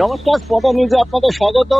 নমস্কার স্পটা নিউজে আপনাদের স্বাগত।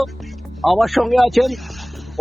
আমার সঙ্গে আছেন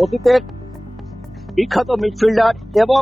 অতীতের বিখ্যাত মিডফিল্ডার এবং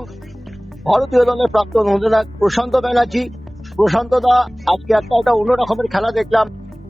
ভারতীয় দলের প্রাক্তন অধিনায়ক প্রশান্ত ব্যানার্জি। প্রশান্ত দা, আজকে একটা একটা অন্য রকমের খেলা দেখলাম।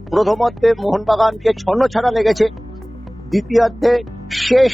প্রথমার্ধে মোহনবাগানকে ছন্ন ছাড়া লেগেছে। দ্বিতীয়ার্ধে শেষ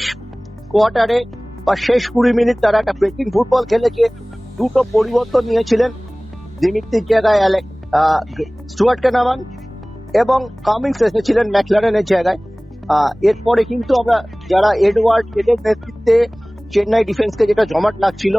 কোয়ার্টারে বা শেষ কুড়ি মিনিট তারা একটা প্রেসিং ফুটবল খেলেছে। দুটো পরিবর্তন নিয়েছিলেন। দিমিত্রির জায়গায় স্টুয়ার্টকে নামান। এবং কামিংস এসেছিলেন ম্যাকলারেনের জায়গায়। এরপরে কিন্তু আমরা যারা এডওয়ার্ড এদের নেতৃত্বে চেন্নাই ডিফেন্সকে যেটা জমাট লাগছিল,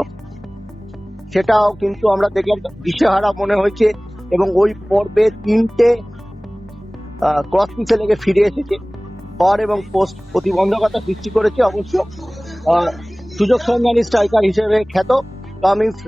সেটাও কিন্তু আমরা দেখলাম, দিশেহারা মনে হয়েছে এবং ওই পর্বে তিনটে ক্রস পিসে লেগে ফিরে এসেছে। পার এবং পোস্ট প্রতিবন্ধকতা সৃষ্টি করেছে অবশ্য। সুযোগ সন্ধানী স্ট্রাইকার হিসেবে খ্যাত কামিংস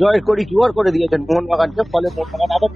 জয়ের করি জোয়ার করে দিয়েছেন মোহনবাগানকে, ফলে মোহনবাগান আবার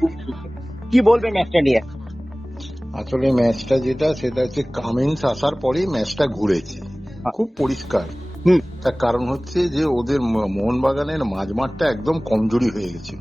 কি বলবেন ম্যাচটা নিয়ে? আসলে ম্যাচটা যেটা সেটা হচ্ছে কামিন্স আসার পরেই ম্যাচটা ঘুরেছে। খুব পরিষ্কার। তার কারণ হচ্ছে যে ওদের মোহনবাগানের মাঝমাঠটা একদম কমজোরি হয়ে গেছিল।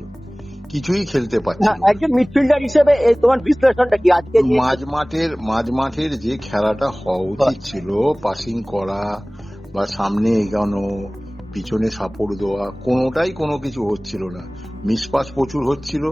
কিছুই খেলতে পারছিল হ্যাঁ একজন মিডফিল্ডার হিসেবে তোমার বিশ্লেষণটা কি? আজকে যে- মাঝমাঠের মাঝমাঠের যে খেলাটা হওয়া উচিত ছিল পাসিং করা বা সামনে এগানো পিছনে সাপোর্ট দেওয়া কোনোটাই কোনো কিছু হচ্ছিল না। মিসপাস প্রচুর হচ্ছিল।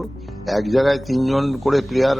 এক জায়গায় তিনজন করে প্লেয়ার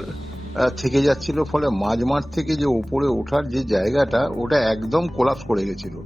থেকে যাচ্ছিল, ফলে মাঝমাঠ থেকে যে ওপরে ওঠার যে জায়গাটা, ওটা একদম কোলাপস করে গেছিল।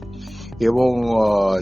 এবং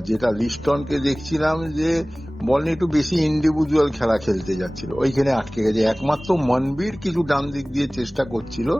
যেটা লিস্টনকে দেখছিলাম যে, বল নিয়ে একটু বেশি ইন্ডিভিজুয়াল খেলা খেলতে যাচ্ছিল। ওইখানে আটকে গেছে। একমাত্র মনবীর কিছু ডান দিক দিয়ে চেষ্টা করছিল,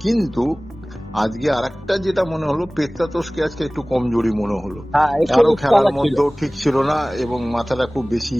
কিন্তু আজকে আরেকটা যেটা মনে হলো পেত্তাতোষকে আজকে একটু কমজোরি মনে হলো। হ্যাঁ, আরও খেলার। মধ্যেও ঠিক ছিল না এবং মাথাটা খুব বেশি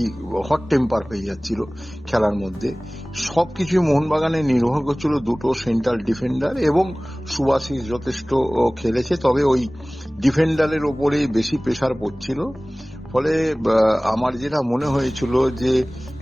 হট টেম্পার হয়ে যাচ্ছিল খেলার মধ্যে। সবকিছুই মোহনবাগানে নির্ভর করছিল দুটো সেন্ট্রাল ডিফেন্ডার এবং সুভাষিস যথেষ্ট খেলেছে। তবে ওই ডিফেন্ডারের ওপরেই বেশি প্রেসার পড়ছিল। ফলে আমার যেটা মনে হয়েছিল যে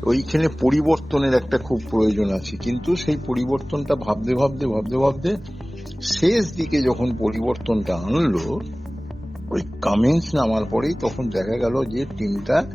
ওইখানে পরিবর্তনের একটা খুব প্রয়োজন আছে। কিন্তু সেই পরিবর্তনটা ভাবতে ভাবতে ভাবতে ভাবতে শেষ দিকে যখন পরিবর্তনটা আনলো, ওই কামিন্স নামার পরেই তখন দেখা গেল যে টিমটা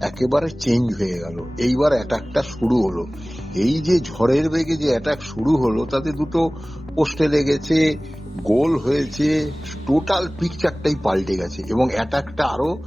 একেবারে চেঞ্জ হয়ে গেল। এইবার অ্যাটাকটা শুরু হলো। এই যে ঝড়ের বেগে যে অ্যাটাক শুরু হলো, তাতে দুটো পোস্টে লেগেছে গোল হয়েছে টোটাল পিকচারটাই পাল্টে গেছে এবং অ্যাটাকটা আরও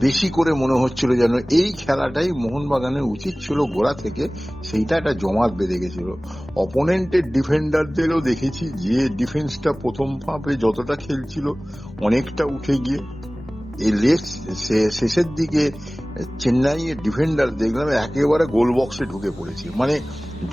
বেশি করে মনে হচ্ছিল যেন এই খেলাটাই মোহনবাগানের উচিত ছিল গোড়া থেকে। সেইটা একটা জমাট বেঁধে গেছিল। অপোনেন্টের ডিফেন্ডারদেরও দেখেছি যে ডিফেন্সটা প্রথম ভাবে যতটা খেলছিল অনেকটা উঠে গিয়ে। এই লেস শেষের দিকে চেন্নাইয়ের ডিফেন্ডার দেখলাম একেবারে গোল বক্সে ঢুকে পড়েছে। মানে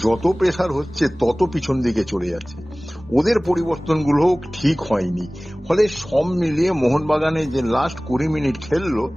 যত প্রেসার হচ্ছে তত পিছন দিকে চলে যাচ্ছে। ওদের পরিবর্তনগুলো ঠিক হয়নি। ফলে সব মিলিয়ে মোহনবাগানে যে লাস্ট কুড়ি মিনিট খেললো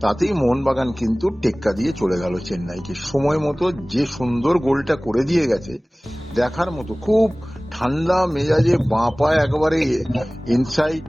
তাতেই মোহনবাগান কিন্তু টেক্কা দিয়ে চলে গেল চেন্নাইকে। সময় মতো যে সুন্দর গোলটা করে দিয়ে গেছে দেখার মতো খুব ঠান্ডা মেজাজে বাঁ পায়ে একেবারে ইনসাইড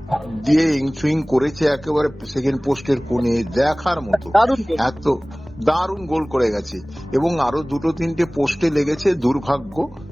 দিয়ে ইনসুইং করেছে একেবারে সেকেন্ড পোস্টের কোণে দেখার মতো। এত দারুণ গোল করে গেছে। এবং আরও দুটো তিনটে পোস্টে লেগেছে দুর্ভাগ্য।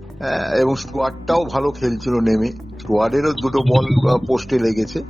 এবং স্টুয়ার্ডটাও ভালো খেলছিল নেমে। স্টুয়ার্ডেরও দুটো বল পোস্টে লেগেছে।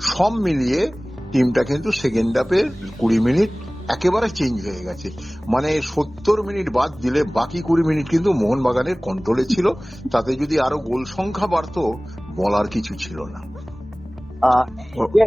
সব মিলিয়ে টিমটা কিন্তু সেকেন্ড হাফের কুড়ি মিনিট একেবারে চেঞ্জ হয়ে গেছে। মানে সত্তর মিনিট বাদ দিলে বাকি কুড়ি মিনিট কিন্তু মোহনবাগানের কন্ট্রোলে ছিল। তাতে যদি আরও গোল সংখ্যা বাড়তো বলার কিছু ছিল না।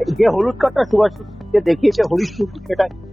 যে- হলুদ কার্ডটা সুভাষকে দেখিয়েছে, হলুদ সেটা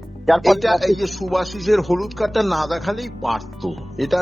এটা এই যে সুভাষিসের হলুদ কার্ডটা না দেখালেই পারতো। এটা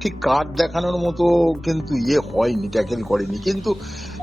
ঠিক কার্ড দেখানোর মতো কিন্তু ইয়ে হয়নি ট্যাকেল করেনি। কিন্তু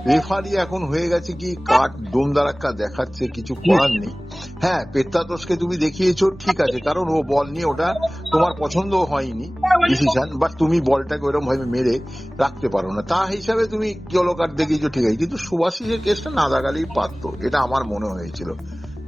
রেফারি এখন হয়ে গেছে কি কার্ড দম দারাক্কা দেখাচ্ছে কিছু করার নেই। হ্যাঁ পেত্তাতোষকে তুমি দেখিয়েছো ঠিক আছে কারণ ও বল নিয়ে ওটা তোমার পছন্দ হয়নি ডিসিশন বাট তুমি বলটাকে ওরকম ভাবে মেরে রাখতে পারো না। তা হিসাবে তুমি ইয়েলো কার্ড দেখিয়েছো ঠিক আছে কিন্তু সুভাষিসের কেসটা না দেখালেই পারতো এটা আমার মনে হয়েছিল।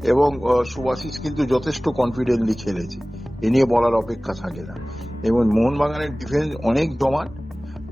এবং সুভাষিস কিন্তু যথেষ্ট কনফিডেন্টলি খেলেছে। এ নিয়ে বলার অপেক্ষা থাকে না। এবং মোহনবাগানের ডিফেন্স অনেক জমাট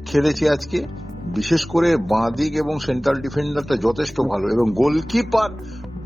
খেলেছে আজকে। বিশেষ করে বাঁ দিক এবং সেন্ট্রাল ডিফেন্ডারটা যথেষ্ট ভালো। এবং গোলকিপার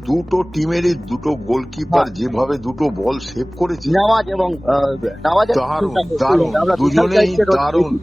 দুটো টিমেরই দুটো গোলকিপার যেভাবে দুটো বল সেভ করেছে দারুণ দারুণ। দুজনেই দারুণ।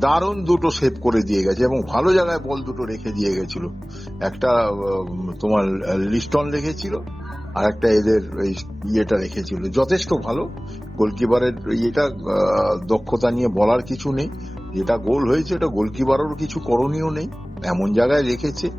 দারুণ দুটো সেভ করে দিয়ে গেছে এবং ভালো জায়গায় বল দুটো রেখে দিয়ে গেছিল। একটা তোমার লিস্টন রেখেছিল, আর একটা এদের ইয়েটা রেখেছিল। যথেষ্ট ভালো। গোলকিপারের ইয়েটা দক্ষতা নিয়ে বলার কিছু নেই। যেটা গোল হয়েছে, এটা গোলকিপারেরও কিছু করণীয় নেই। এমন জায়গায় রেখেছে,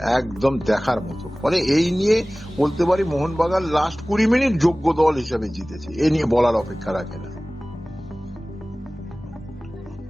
একদম দেখার মতো। মানে এই নিয়ে বলতে পারি মোহনবাগান লাস্ট কুড়ি মিনিট যোগ্য দল হিসেবে জিতেছে। এ নিয়ে বলার অপেক্ষা রাখে না।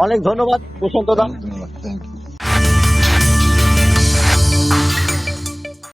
অনেক ধন্যবাদ প্রশান্ত দা।